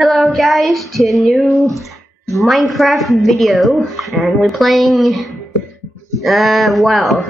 Hello guys to a new Minecraft video and we're playing uh well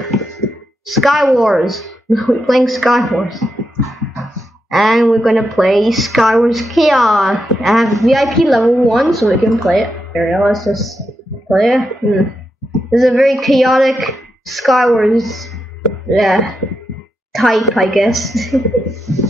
Sky Wars. we're playing Sky Wars. And we're gonna play Sky Wars Chaos. I have VIP level one so we can play it. Here let's just play it. Hmm. This is a very chaotic Sky Wars yeah type I guess.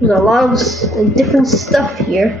There's a lot of different stuff here.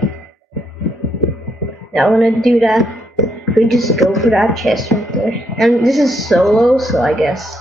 Now I want to do that. We just go for that chest right there. And this is solo, so I guess.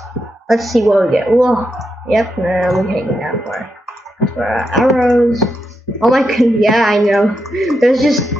Let's see what we get. Whoa. Yep, nah, we're taking that far. For our arrows. Oh my god, yeah, I know. There's just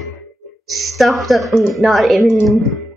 stuff that not even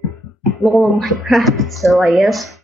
normal Minecraft, so I guess.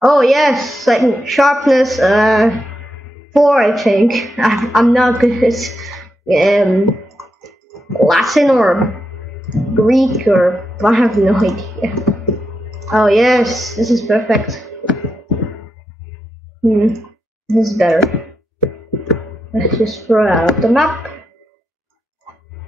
Oh yes, like sharpness, uh four, I think. I, am not good at um, Latin or Greek or I have no idea. Oh yes, this is perfect. Hmm, this is better. Let's just throw out the map.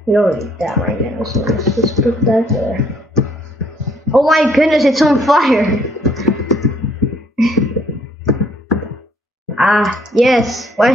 We don't need that right now, so let's just put that there. Oh my goodness, it's on fire! Ah, yes. Why?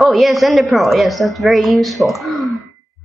Oh, yes, Ender Pearl. Yes, that's very useful.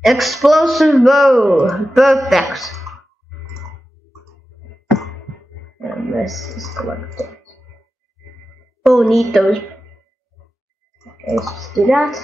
Explosive bow. Perfect. And this is collected. Oh, need those. Okay, let's do that.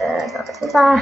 Uh, da, da, da,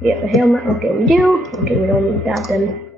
Yeah, the helmet. Okay, we do. Okay, we don't need that then.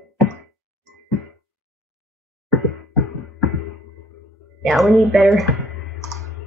Yeah, we need better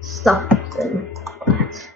stuff than that.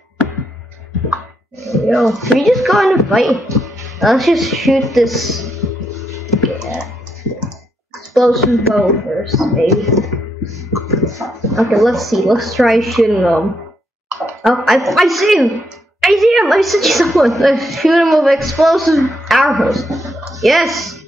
There we go. Should we just go in a fight? Let's just shoot this yeah. explosive bow first, maybe. Okay, let's see. Let's try shooting them. Oh, I, I see him! I see him! I see someone! Let's shoot him with explosive arrows. Yes!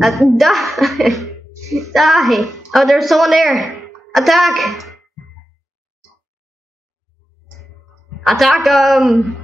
Uh, die! die! Oh, there's someone there! Attack! Attack him!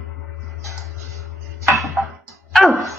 Oh!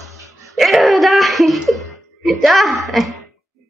Die! die!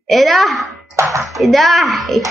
Die! Die!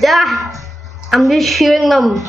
Die! I'm just shooting them.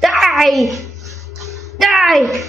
Die! Die!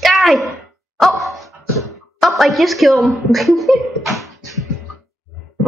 Die! Oh! Oh, I just killed him.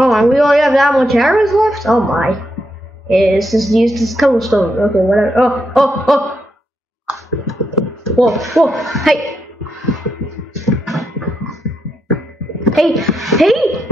Oh, and we only have that much arrows left? Oh my. It's just used as cobblestone. Okay, whatever. Oh, oh, oh! Whoa, whoa, hey! Hey, hey!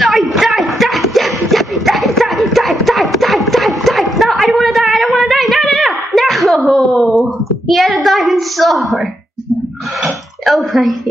Die, die, die, die, die, die, die, die, die, die, die, die! No, I don't wanna die, I don't wanna die! No, no, no! No! He had a diamond sword! Oh my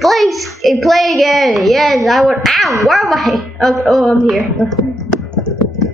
Please play again. Yes, I would ow, where am I? Oh, oh I'm here.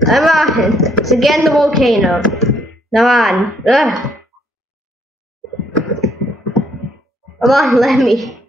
Come on. It's again the volcano. Come on. Ugh. Come on, let me.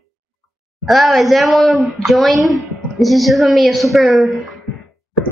Hello, is anyone join? This is just gonna be a super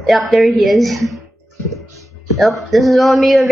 Yep, there he is. Yep, this is gonna be a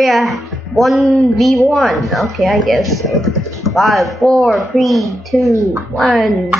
1v1. Okay, I guess so. Five, four, three, two, one.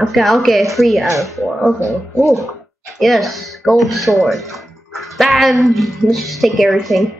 Okay, okay, three out of four. Okay. Ooh. Yes, gold sword. Bam! Let's just take everything.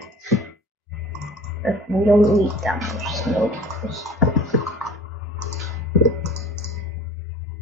We don't need that much snow.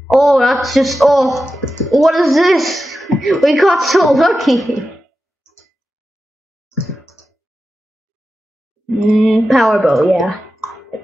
Oh, that's just, oh, what is this? We got so lucky. Mm, power bow, yeah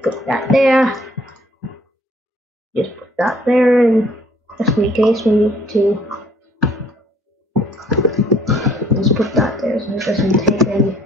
put that there. Just put that there, and just in case we need to. Just put that there so it doesn't take any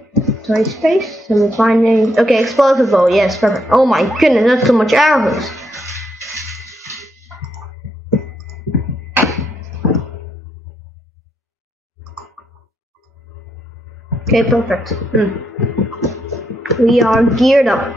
toy space. So we find any. Okay, explosive bow. Yes, perfect. Oh my goodness, that's so much arrows. Okay, perfect. Mm. We are geared up.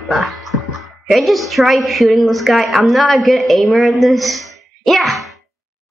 Should I just try shooting this guy? I'm not a good aimer at this. Yeah!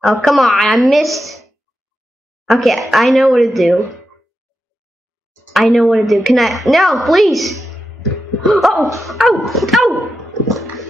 Oh, come on, I missed. Okay, I know what to do. I know what to do. Can I? No, please! Oh! Oh! Oh!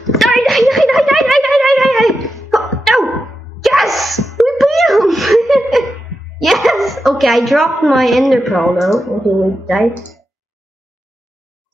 Die, die, die, die, die, die, die, die, die! Oh! No! Yes! We beat him! yes! Okay, I dropped my ender pearl though. Okay, we died.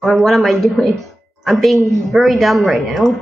Or what am I doing? I'm being very dumb right now.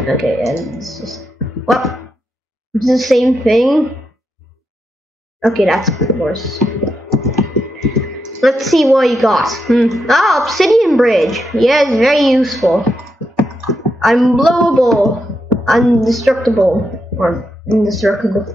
Okay, and it's just well, it's the same thing. Okay, that's worse. Let's see what you got. Hmm. Oh, obsidian bridge. Yes, very useful. Unblowable, indestructible, or indestructible.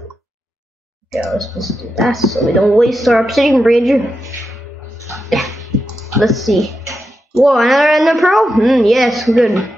Okay, let's just do that so we don't waste our obsidian bridge. Yeah. Let's see. Whoa, another ender pearl? Hmm, yes, good.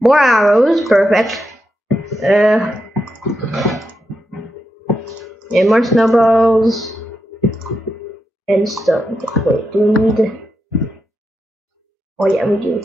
More arrows, perfect. Uh, and more snowballs and stuff. Wait, do we need? Oh yeah, we do.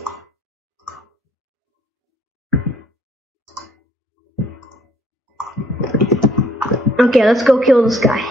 Okay, let's go kill this guy.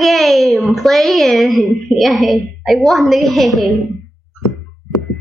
Game! Play it! Yay! I won the game!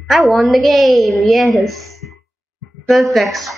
I won the game, yes! Perfect.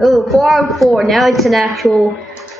Oh, four on four. Now it's an actual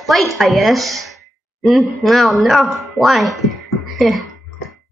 fight, I guess. Mm, no, no. Why? okay,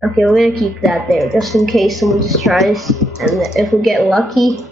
we're gonna keep that there just in case someone just tries. And if we get lucky.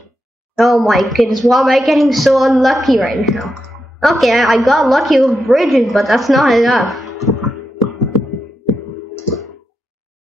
Oh my goodness, why am I getting so unlucky right now? Okay, I, got lucky with bridges, but that's not enough.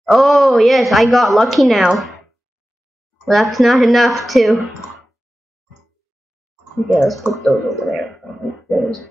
Oh, yes, I got lucky now. Well, that's not enough, too. Okay, let's put those over there. Those.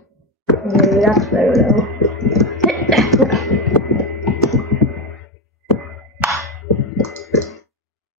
Maybe that's better though.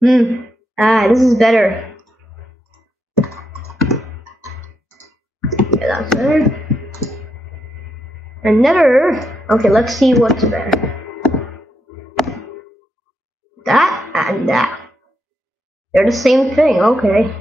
hmm. Ah, this is better. Yeah, that's better. Another. Okay, let's see what's there. That and that. They're the same thing. Okay.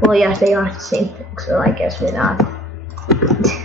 Well, yes, they are the same thing. So I guess we're not.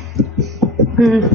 Hmm.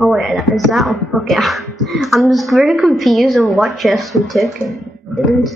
Oh wait, that is that one. Okay. I'm just very confused on what chest we took and didn't.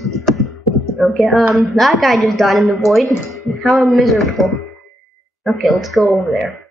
Okay, um, that guy just died in the void. How miserable. Okay, let's go over there.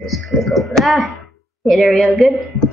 Just click over that. Yeah, there we go, good.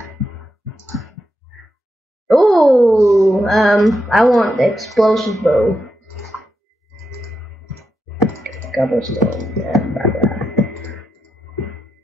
Oh, um, I want the explosive bow. Cobblestone, blah, blah, blah.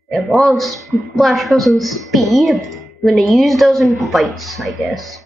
If all splash in speed, I'm gonna use those in fights, I guess.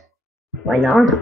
Why not?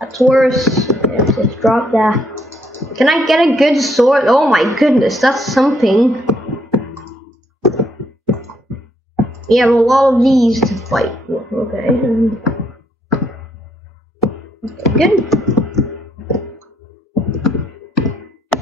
That's worse. Let's just drop that. Can I get a good sword? Oh my goodness, that's something. We have a lot of these to fight. Okay. Good.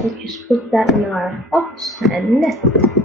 Let's just put that in our box and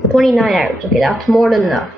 29 arrows. Okay, that's more than enough.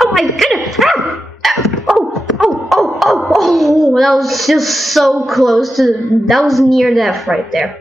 Oh my goodness! Ah! Oh! That was just so close to. That was near death right there.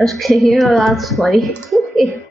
Okay, you know that's funny.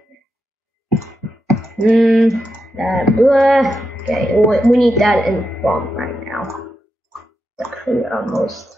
Hmm, that blah. Okay, we, need that in bomb right now. Actually, almost.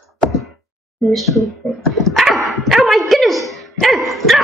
Ah! Oh my goodness! Ah! Ah!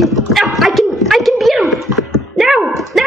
No, I can, I can beat him! No! No!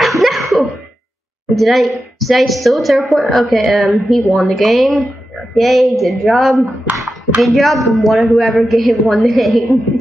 No! Did I, did I still teleport? Okay, um, he won the game. Yay, good job. Good job, one whoever gave one the game.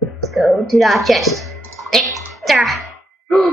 Let's go to that chest.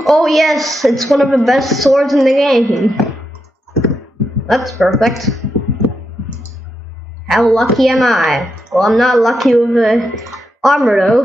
Oh yes, it's one of the best swords in the game. That's perfect. How lucky am I? Well, I'm not lucky with the armor though.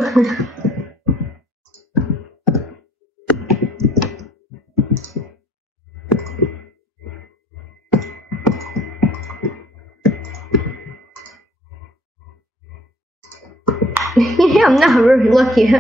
yeah, I'm not really lucky.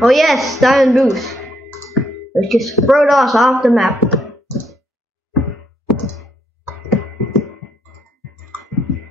oh yes, diamond boots. Let's just throw us off the map.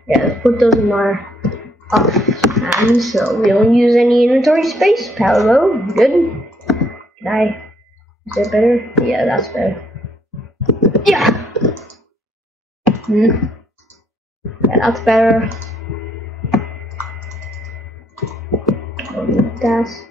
Yeah, let's put those in our off and so we don't use any inventory space. Hello, good. Can I? Is that better? Yeah, that's better. Yeah. Hmm. Yeah, that's better. That's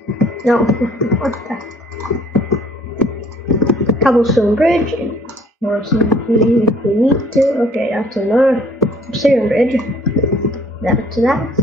no. What's that? Cobblestone bridge or something if we need to. Okay, that's another obsidian bridge. That's that.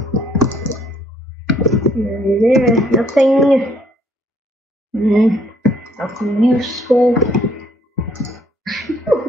And there, nothing. Mm, nothing useful.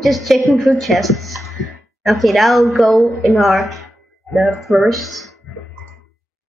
Just checking for chests. Okay, that'll go in our the first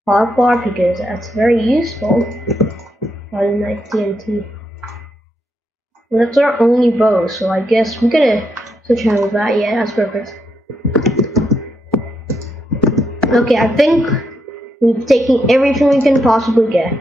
hot bar because that's very useful. Friday Night TNT. Well, that's our only bow, so I guess we're gonna switch out with that. Yeah, that's perfect. Okay, I think we've taken everything we can possibly get.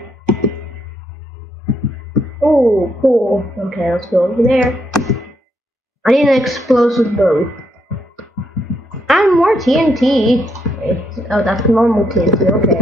Oh, cool. Okay, let's go over there. I need an explosive bow. And more TNT. Oh, that's normal TNT. Okay,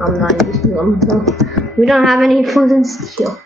I'm not using them. We don't have any flint steel.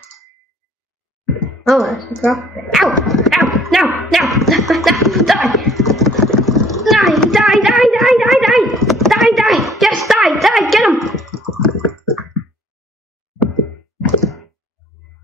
Oh, that's a drop. Ow! Ow! No! No! Die! Die! Die! Die! Die! Yes! Die! Die! Get him!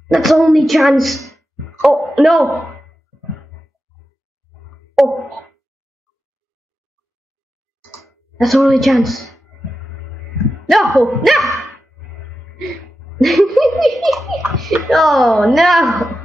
That's the only chance. Oh no! Oh. That's the only chance. No! No! oh no!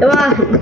Come on.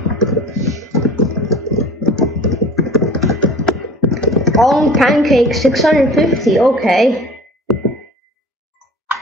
All pancake 650, okay.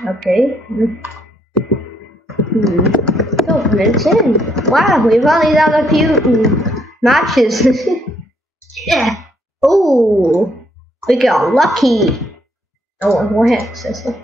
Okay. Hmm. 12 minutes in. Wow, we've only done a few mm, matches. yeah. Oh, we got lucky. Oh, what heck, Cecil?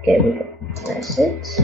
Okay, we go. That's it.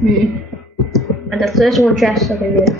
Hmm. And the first one chest, okay, good.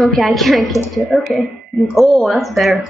okay, I can't get to it. Okay. Oh, that's better.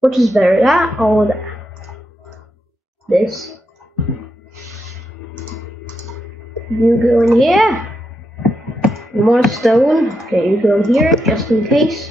Which is better, that or that? This. You go in here. More stone. Okay, you go in here just in case.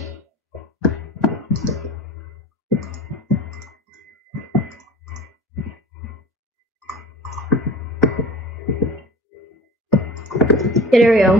Go.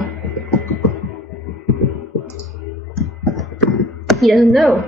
He doesn't know.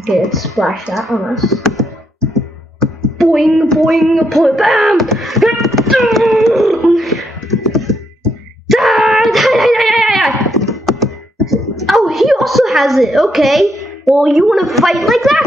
Okay, let's splash that on us. Boing, boing, boing, bam! Oh, he also has it. Okay. Well, you want to fight like that?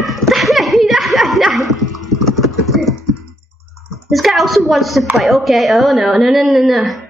this guy also wants to fight. Okay. Oh no, no, no, no, no.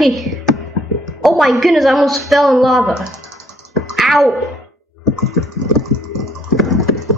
Oh my goodness, I almost fell in lava. Ow!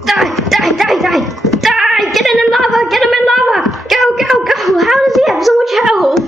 Die! Die! Die! Die! Die! Get him in lava! Get him in lava! Go! Go! Go! How does he have so much health?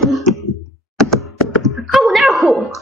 Oh no!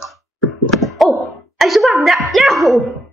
Oh! I survived that! No!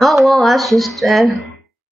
Oh well, that's just, uh,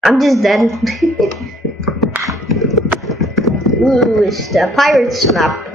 I'm just dead. Ooh, it's the pirate's map.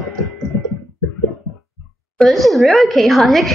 Oh, this is really chaotic.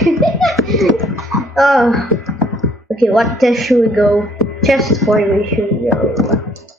uh, okay, what test should we go? Chest point we should go.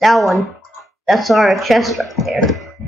That one. That's our chest right there.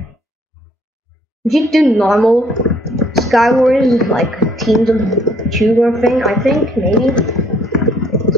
We should do normal Skywars, like teams of two or thing, I think, maybe.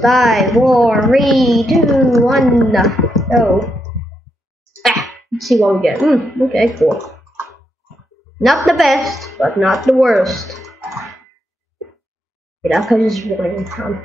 Five, four, three, two, one, go. Ah, let's see what we get. Mm, okay, cool. Not the best, but not the worst. That guy's just running from.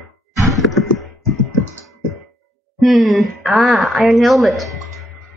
Hmm. Ah, iron helmet.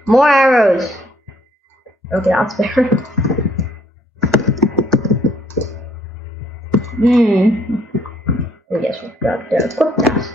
More arrows. Okay, that's better. Hmm. I guess we've got to equip that.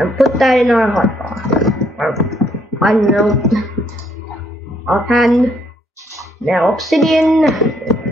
And put that in our hotbar. Or, I don't know. Offhand. Now obsidian.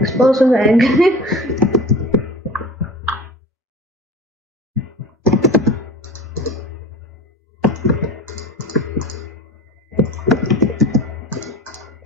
Explosive egg.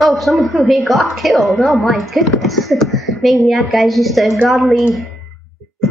Oh, someone who he got killed. Oh my goodness. Maybe that guy's just a godly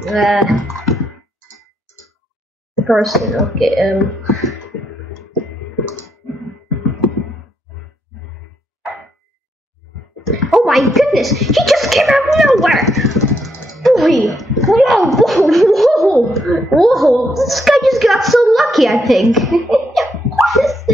uh, person. Okay, um. My goodness! He just came out of nowhere! Boy! Whoa! Whoa! Whoa! Whoa! This guy just got so lucky, I think. what?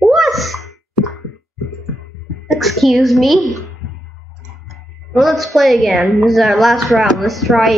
What? Excuse me. Well, let's play again. This is our last round. Let's try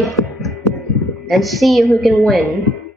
and see if we can win.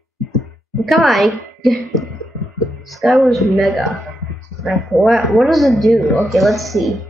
Come on. this guy was mega. Like, what, what does it do? Okay, let's see.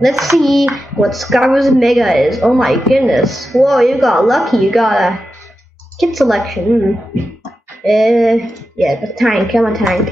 Let's see what Skywars Mega is. Oh my goodness. Whoa, you got lucky. You got a kit selection. Mm. Uh, yeah, the tank. I'm a tank.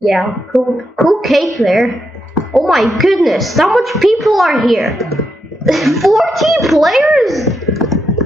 Yeah, cool, cool cake there. Oh my goodness, how much people are here? 14 players?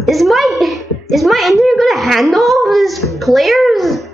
Is my is my internet gonna handle all these players?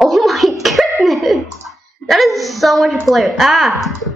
Oh my goodness, that is so much players. Ah.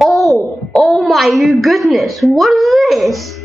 Oh, oh my goodness, what is this?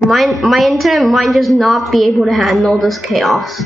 My, my internet might just not be able to handle this chaos.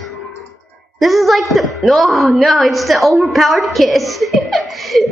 This is like the, oh no, it's the overpowered kiss.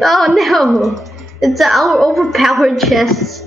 oh no, it's the overpowered chest.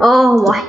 Oh my.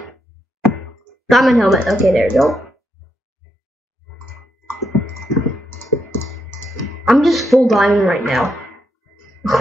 Diamond helmet, okay, there we go. I'm just full diamond right now.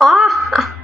ah!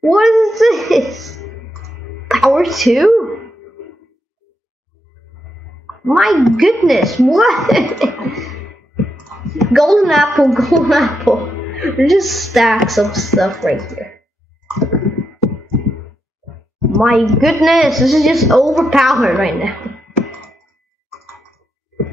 What is this? Power 2? My goodness, what? golden apple, golden apple. There's just stacks of stuff right here. My goodness, this is just overpowered right now.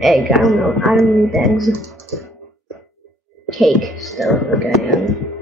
Egg, I don't know. I don't need eggs. Cake still, okay. Um,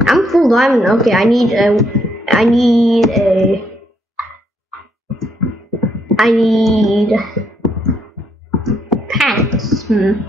I'm full diamond. Okay, I need a. I need a. I need pants. Hmm.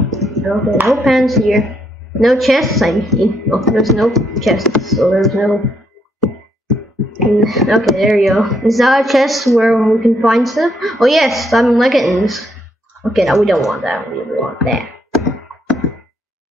Okay, no pants here. No chests. I mean, oh, there's no chests, so there's no. Okay, there you go. Is that a chest where we can find stuff? Oh yes, diamond leggings. Okay, now we don't want that. We want that.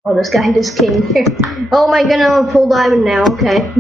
Oh, this guy just came here. Oh my goodness, I'm full diamond now. Okay.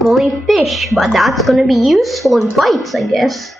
Only fish, but that's gonna be useful in fights, I guess.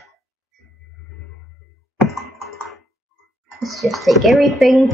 Let's just take everything.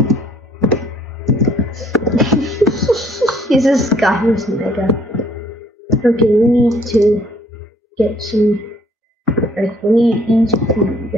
this guy is mega. Okay, we need to get some. We need eat food.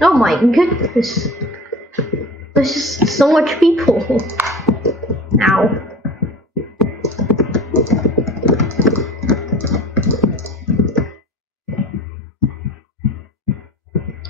Oh my goodness. There's just so much people. Ow.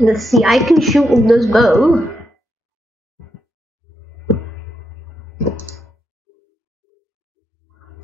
Let's see, I can shoot with this bow.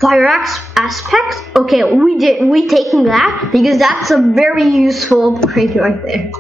Fire axe aspect? Okay, we did we taking that because that's a very useful upgrade right there.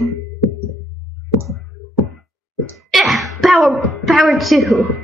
Eh, power, power two.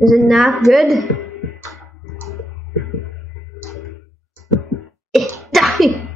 Is it not good? Eh, die.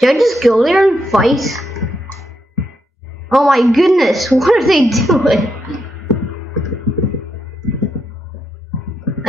Did I just go there and fight? Oh my goodness, what are they doing?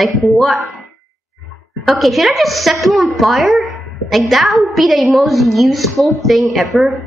Like what? Okay, should I just set them on fire? Like that would be the most useful thing ever.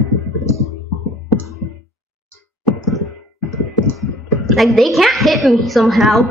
Like they can't hit me somehow.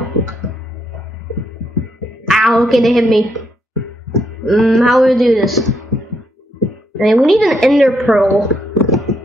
Ow, okay, they hit me. Um, how do we do this? I mean, we need an ender pearl.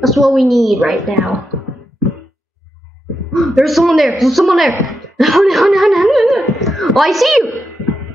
That's what we need right now. There's someone there. There's someone there. No, no, no, no, no. Oh, I see you.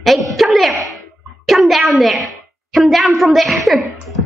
Hey, come there. Come down there. Come down from there.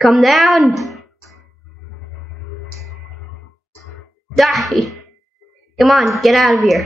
Come down. Die. Come on, get out of here.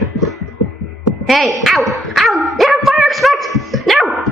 Hey, ow, ow, yeah, fire aspect. No.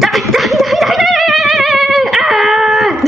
Die, die, die, die, die, ah!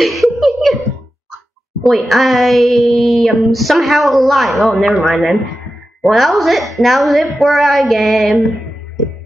Wait, I am somehow alive. Oh, never mind then. Well, that was it. That was it for our game.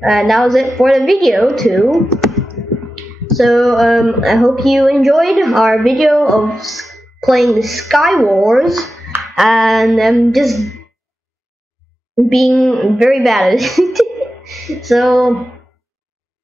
And that was it for the video too. So um, I hope you enjoyed our video of playing the Sky Wars and I'm just being very bad at it. so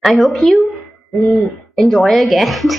I hope you enjoy again.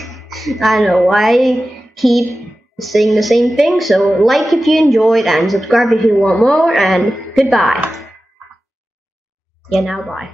I don't know why I keep saying the same thing. So like if you enjoyed and subscribe if you want more and goodbye. Yeah, now bye.